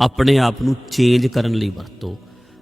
ਆਪਣੇ ਆਪ ਨੂੰ ਚੇਂਜ ਕਰਨ ਲਈ ਵਰਤੋ,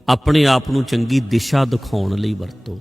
ਆਪਣੇ ਆਪ ਨੂੰ ਚੰਗੀ ਦਿਸ਼ਾ ਦਿਖਾਉਣ ਲਈ ਵਰਤੋ,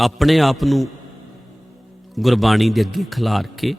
ਆਪਣੇ ਆਪ ਨੂੰ ਗੁਰਬਾਣੀ ਦੇ ਅੱਗੇ ਖਿਲਾਰ ਕੇ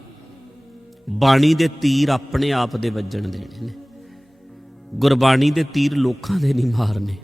ਬਾਣੀ ਦੇ ਤੀਰ ਆਪਣੇ ਆਪ ਦੇ ਵੱਜਣ ਦੇਣੇ ਨੇ। ਗੁਰਬਾਣੀ ਦੇ ਤੀਰ ਲੋਕਾਂ ਦੇ ਨਹੀਂ ਮਾਰਨੇ।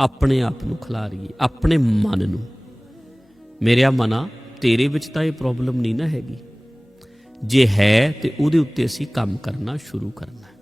ਆਪਣੇ ਆਪ ਨੂੰ ਖਿਲਾਰੀਏ, ਆਪਣੇ ਮਨ ਨੂੰ। ਮੇਰਿਆ ਮਨਾ, ਤੇਰੇ ਵਿੱਚ ਤਾਂ ਇਹ ਪ੍ਰੋਬਲਮ ਨਹੀਂ ਨਾ ਹੈਗੀ। ਜੇ ਹੈ ਤੇ ਉਹਦੇ ਉੱਤੇ ਅਸੀਂ ਕੰਮ ਕਰਨਾ ਸ਼ੁਰੂ ਕਰਨਾ।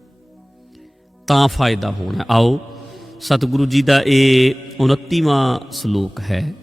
ਤਾਂ ਫਾਇਦਾ ਹੋਣਾ ਆਓ, ਸਤਿਗੁਰੂ ਜੀ ਦਾ ਇਹ 29ਵਾਂ ਸ਼ਲੋਕ ਹੈ।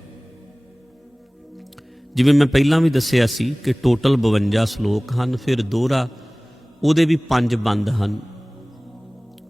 ਜਿਵੇਂ ਮੈਂ ਪਹਿਲਾਂ ਵੀ ਦੱਸਿਆ ਸੀ ਕਿ ਟੋਟਲ 52 ਸ਼ਲੋਕ ਹਨ, ਫਿਰ ਦੋਹਰਾ, ਉਹਦੇ ਵੀ ਪੰਜ ਬੰਦ ਹਨ।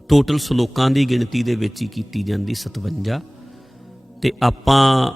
ਟੋਟਲ ਸ਼ਲੋਕਾਂ ਦੀ ਗਿਣਤੀ ਦੇ ਵਿੱਚ ਹੀ ਕੀਤੀ ਜਾਂਦੀ 57 ਤੇ ਆਪਾਂ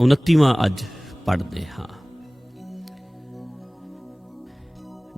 29ਵਾਂ ਅੱਜ ਪੜ੍ਹਦੇ ਹਾਂ।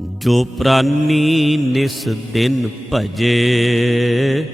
ਜੋ ਪ੍ਰਾਨੀ ਨਿਸ ਦਿਨ ਭਜੇ,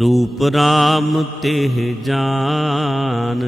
ਰੂਪ RAM ਤੇ ਜਾਨ।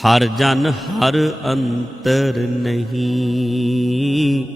ਹਰ ਜਨ ਹਰ ਅੰਤਰ ਨਹੀਂ,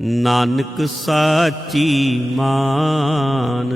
ਨਾਨਕ ਸਾਚੀ ਮਾਨ।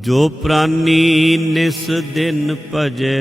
ਜੋ ਪ੍ਰਾਨੀ ਨਿਸ ਦਿਨ ਭਜੇ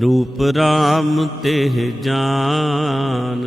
ਰੂਪ RAM ਤੇ ਜਾਨ।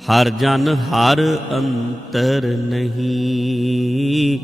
ਹਰ ਜਨ ਹਰ ਅੰਤਰ ਨਹੀਂ,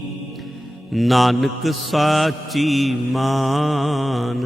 ਨਾਨਕ ਸਾਚੀ ਮਾਨ।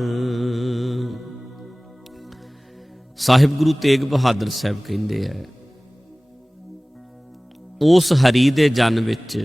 ਸਾਹਿਬ ਗੁਰੂ ਤੇਗ ਬਹਾਦਰ ਸਾਹਿਬ ਕਹਿੰਦੇ ਆ, ਉਸ ਹਰੀ ਦੇ ਜਨ ਵਿੱਚ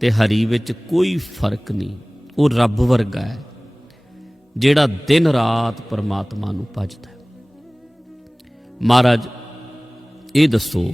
ਤੇ ਹਰੀ ਵਿੱਚ ਕੋਈ ਫ਼ਰਕ ਨਹੀਂ, ਉਹ ਰੱਬ ਵਰਗਾ ਹੈ। ਜਿਹੜਾ ਦਿਨ ਰਾਤ ਪਰਮਾਤਮਾ ਨੂੰ ਭਜਦਾ ਹੈ। ਮਹਾਰਾਜ, ਇਹ ਦੱਸੋ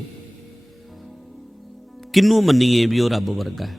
ਕਿੰਨੂੰ ਮੰਨੀਏ ਵੀ ਉਹ ਰੱਬ ਵਰਗਾ ਹੈ?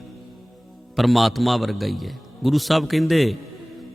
ਪਰਮਾਤਮਾ ਵਰਗਾ ਹੀ ਹੈ। ਗੁਰੂ ਸਾਹਿਬ ਕਹਿੰਦੇ,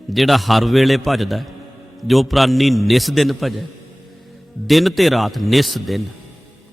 ਜਿਹੜਾ ਹਰ ਵੇਲੇ ਭਜਦਾ ਜੋ ਪ੍ਰਾਨੀ ਨਿਸ ਦਿਨ ਭਜੈ, ਦਿਨ ਤੇ ਰਾਤ ਨਿਸ ਦਿਨ,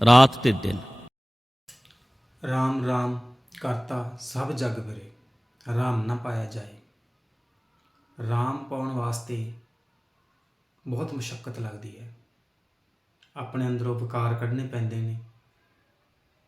ਰਾਤ ਤੇ ਦਿਨ। ਰਾਮ ਰਾਮ ਕਰਤਾ ਸਭ ਜਗ ਬਰੇ, ਰਾਮ ਨਾ ਪਾਇਆ ਜਾਏ। ਰਾਮ ਪਾਉਣ ਵਾਸਤੇ ਬਹੁਤ ਮੁਸ਼ਕਲ ਲੱਗਦੀ ਹੈ। ਆਪਣੇ ਅੰਦਰੋਂ ਵਿਕਾਰ ਕੱਢਣੇ ਪੈਂਦੇ ਨੇ,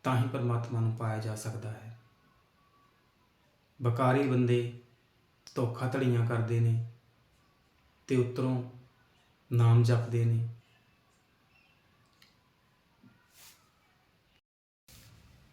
ਤਾਂ ਹੀ ਪਰਮਾਤਮਾ ਨੂੰ ਪਾਇਆ ਜਾ ਸਕਦਾ ਹੈ। ਵਿਕਾਰੀ ਬੰਦੇ ਧੋਖਾ ਧੜੀਆਂ ਕਰਦੇ ਨੇ ਤੇ ਉੱਤਰੋਂ ਨਾਮ ਜਪਦੇ ਨੇ।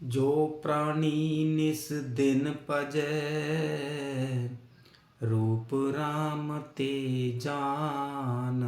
ਜੋ ਪ੍ਰਾਣੀ ਨਿਸ ਦਿਨ ਭਜੈ ਰੂਪ RAM ਤੇ ਜਾਨ।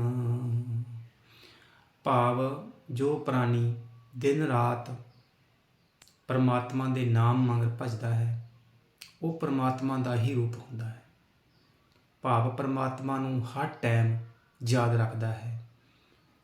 ਭਾਵ ਜੋ ਪ੍ਰਾਣੀ ਦਿਨ ਰਾਤ ਪਰਮਾਤਮਾ ਦੇ ਨਾਮ ਮੰਗ ਭਜਦਾ ਹੈ, ਉਹ ਪਰਮਾਤਮਾ ਦਾ ਹੀ ਰੂਪ ਹੁੰਦਾ ਹੈ। ਭਾਵ ਪਰਮਾਤਮਾ ਨੂੰ ਹਰ ਟਾਈਮ ਯਾਦ ਰੱਖਦਾ ਹੈ,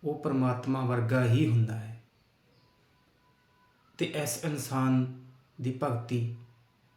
ਉਹ ਪਰਮਾਤਮਾ ਵਰਗਾ ਹੀ ਹੁੰਦਾ ਹੈ। ਤੇ ਇਸ ਇਨਸਾਨ ਦੀ ਭਗਤੀ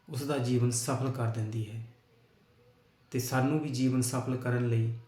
ਉਸ ਦਾ ਜੀਵਨ ਸਫਲ ਕਰ ਦਿੰਦੀ ਹੈ। ਤੇ ਸਾਨੂੰ ਵੀ ਜੀਵਨ ਸਫਲ ਕਰਨ ਲਈ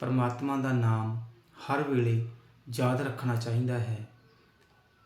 ਪਰਮਾਤਮਾ ਦਾ ਨਾਮ ਹਰ ਵੇਲੇ ਯਾਦ ਰੱਖਣਾ ਚਾਹੀਦਾ ਹੈ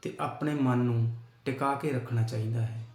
ਤੇ ਆਪਣੇ ਮਨ ਨੂੰ ਟਿਕਾ ਕੇ ਰੱਖਣਾ ਚਾਹੀਦਾ ਹੈ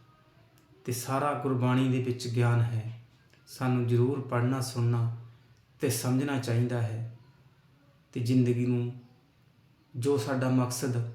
ਤੇ ਸਾਰਾ ਗੁਰਬਾਣੀ ਦੇ ਵਿੱਚ ਗਿਆਨ ਹੈ। ਸਾਨੂੰ ਜ਼ਰੂਰ ਪੜ੍ਹਨਾ, ਸੁਣਨਾ ਤੇ ਸਮਝਣਾ ਚਾਹੀਦਾ ਹੈ ਤੇ ਜ਼ਿੰਦਗੀ ਨੂੰ ਜੋ ਸਾਡਾ ਮਕਸਦ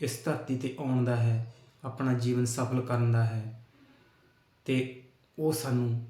ਇਸ ਧਰਤੀ ਤੇ ਆਉਣ ਦਾ ਹੈ, ਆਪਣਾ ਜੀਵਨ ਸਫਲ ਕਰਨ ਦਾ ਹੈ ਤੇ ਉਹ ਸਾਨੂੰ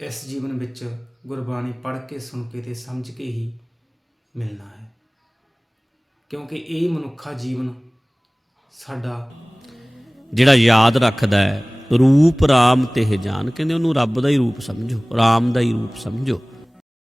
ਇਸ ਜੀਵਨ ਵਿੱਚ ਗੁਰਬਾਣੀ ਪੜ੍ਹ ਕੇ ਸੁਣ ਕੇ ਤੇ ਸਮਝ ਕੇ ਹੀ ਮਿਲਣਾ ਹੈ। ਕਿਉਂਕਿ ਇਹ ਮਨੁੱਖਾ ਜੀਵਨ ਸਾਡਾ ਜਿਹੜਾ ਯਾਦ ਰੱਖਦਾ ਹੈ ਰੂਪ RAM ਤੇ ਜਾਨ ਕਹਿੰਦੇ ਉਹਨੂੰ ਰੱਬ ਦਾ ਹੀ ਰੂਪ ਸਮਝੋ RAM ਦਾ ਹੀ ਰੂਪ ਸਮਝੋ।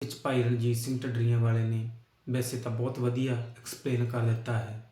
ਵਿੱਚ ਭਾਈ ਰਣਜੀਤ ਸਿੰਘ ਢੱਡਰੀਆਂ ਵਾਲੇ ਨੇ ਵੈਸੇ ਤਾਂ ਬਹੁਤ ਵਧੀਆ ਐਕਸਪਲੇਨ ਕਰ ਦਿੱਤਾ ਹੈ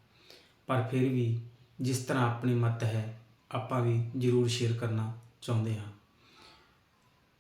ਪਰ ਫਿਰ ਵੀ ਜਿਸ ਤਰ੍ਹਾਂ ਆਪਣੀ ਮਤ ਹੈ ਆਪਾਂ ਵੀ ਜ਼ਰੂਰ ਸ਼ੇਅਰ ਕਰਨਾ ਚਾਹੁੰਦੇ ਹਾਂ।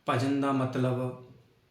ਭਜਨ ਦਾ ਮਤਲਬ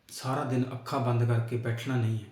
ਸਾਰਾ ਦਿਨ ਅੱਖਾਂ ਬੰਦ ਕਰਕੇ ਬੈਠਣਾ ਨਹੀਂ ਹੈ।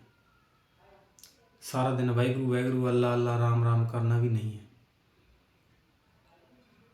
ਸਾਰਾ ਦਿਨ ਵਾਹਿਗੁਰੂ ਵਾਹਿਗੁਰੂ, ਅੱਲਾ ਅੱਲਾ, ਰਾਮ ਰਾਮ ਕਰਨਾ ਵੀ ਨਹੀਂ ਹੈ।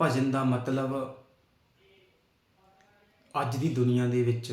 ਭਜਨ ਦਾ ਮਤਲਬ ਅੱਜ ਦੀ ਦੁਨੀਆ ਦੇ ਵਿੱਚ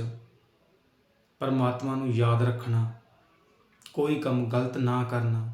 ਪਰਮਾਤਮਾ ਨੂੰ ਯਾਦ ਰੱਖਣਾ, ਕੋਈ ਕੰਮ ਗਲਤ ਨਾ ਕਰਨਾ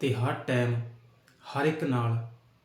ਤੇ ਹਰ ਟਾਈਮ ਹਰ ਇੱਕ ਨਾਲ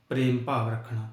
ਪ੍ਰੇਮ ਭਾਵ ਰੱਖਣਾ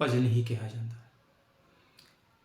ਭਜਨ ਹੀ ਕਿਹਾ ਜਾਂਦਾ।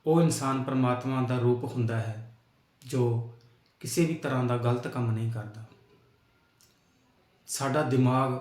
ਉਹ ਇਨਸਾਨ ਪਰਮਾਤਮਾ ਦਾ ਰੂਪ ਹੁੰਦਾ ਹੈ, ਜੋ ਕਿਸੇ ਵੀ ਤਰ੍ਹਾਂ ਦਾ ਗਲਤ ਕੰਮ ਨਹੀਂ ਕਰਦਾ। ਸਾਡਾ ਦਿਮਾਗ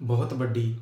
ਬਹੁਤ ਵੱਡੀ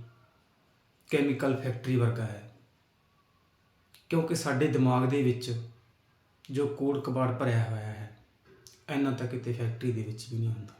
ਕੈਮੀਕਲ ਫੈਕਟਰੀ ਵਰਗਾ ਹੈ, ਕਿਉਂਕਿ ਸਾਡੇ ਦਿਮਾਗ ਦੇ ਵਿੱਚ ਜੋ ਕੋਡ ਕਬਾੜ ਭਰਿਆ ਹੋਇਆ ਹੈ, ਇੰਨਾ ਤਾਂ ਕਿਤੇ ਫੈਕਟਰੀ ਦੇ ਵਿੱਚ ਵੀ ਨਹੀਂ ਹੁੰਦਾ।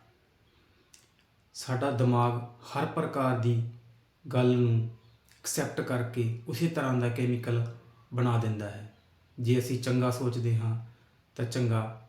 ਸਾਡਾ ਦਿਮਾਗ ਹਰ ਪ੍ਰਕਾਰ ਦੀ ਗੱਲ ਨੂੰ ਐਕਸੈਪਟ ਕਰਕੇ ਉਸੇ ਤਰ੍ਹਾਂ ਦਾ ਕੈਮੀਕਲ ਬਣਾ ਦਿੰਦਾ ਹੈ। ਜੇ ਅਸੀਂ ਚੰਗਾ ਸੋਚਦੇ ਹਾਂ, ਤਾਂ ਚੰਗਾ,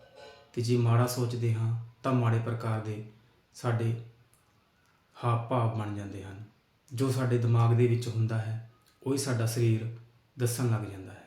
ਤੇ ਜੇ ਮਾੜਾ ਸੋਚਦੇ ਹਾਂ, ਤਾਂ ਮਾੜੇ ਪ੍ਰਕਾਰ ਦੇ ਸਾਡੇ ਹਾਵ ਭਾਵ ਬਣ ਜਾਂਦੇ ਹਨ। ਜੋ ਸਾਡੇ ਦਿਮਾਗ ਦੇ ਵਿੱਚ ਹੁੰਦਾ ਹੈ, ਉਹੀ ਸਾਡਾ ਸਰੀਰ ਦੱਸਣ ਲੱਗ ਜਾਂਦਾ ਹੈ।